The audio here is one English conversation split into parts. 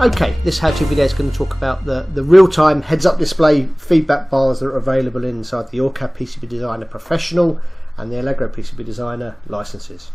Okay, this how-to video is going to talk about the, the real-time heads-up display feedback bars that are available inside the OrCAD PCB Designer Professional and the Allegro PCB Designer licenses.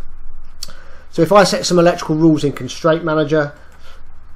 So if I set some electrical rules in Constraint Manager,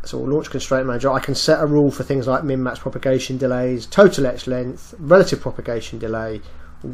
so we'll launch Constraint Manager, I can set a rule for things like min-max propagation delays, total etch length, relative propagation delay,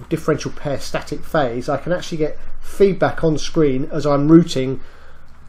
differential pair static phase. I can actually get feedback on screen as I'm routing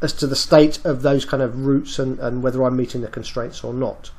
as to the state of those kind of routes and, and whether I'm meeting the constraints or not.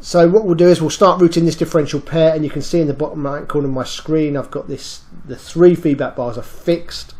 So what we'll do is we'll start routing this differential pair and you can see in the bottom right corner of my screen I've got this the three feedback bars are fixed.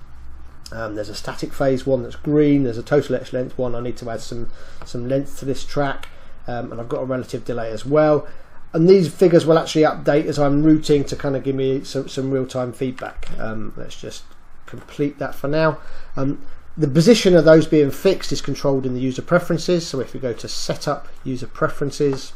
Um, there's a static phase one that's green there's a total etch length one I need to add some some length to this track um, and I've got a relative delay as well. And these figures will actually update as I'm routing to kind of give me some, some real-time feedback. Um, let's just complete that for now. Um, the position of those being fixed is controlled in the user preferences. So if we go to setup user preferences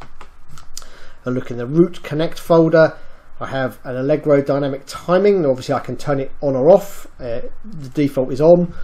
and look in the route connect folder, I have an Allegro dynamic timing. Obviously I can turn it on or off. Uh, the default is on.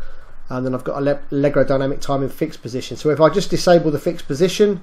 And then I've got Allegro dynamic timing fixed position. So if I just disable the fixed position,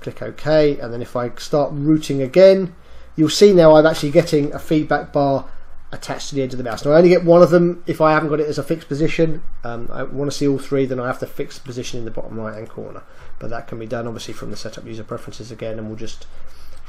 click OK, and then if I start routing again, you'll see now I'm actually getting a feedback bar attached to the edge of the mouse. Now I only get one of them if I haven't got it as a fixed position. Um, I want to see all three, then I have to fix the position in the bottom right hand corner. But that can be done obviously from the setup user preferences again and we'll just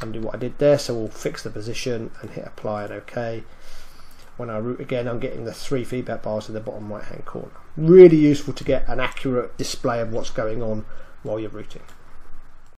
undo what I did there. So we'll fix the position and hit apply and OK. When I route again I'm getting the three feedback bars in the bottom right hand corner. Really useful to get an accurate display of what's going on while you're routing.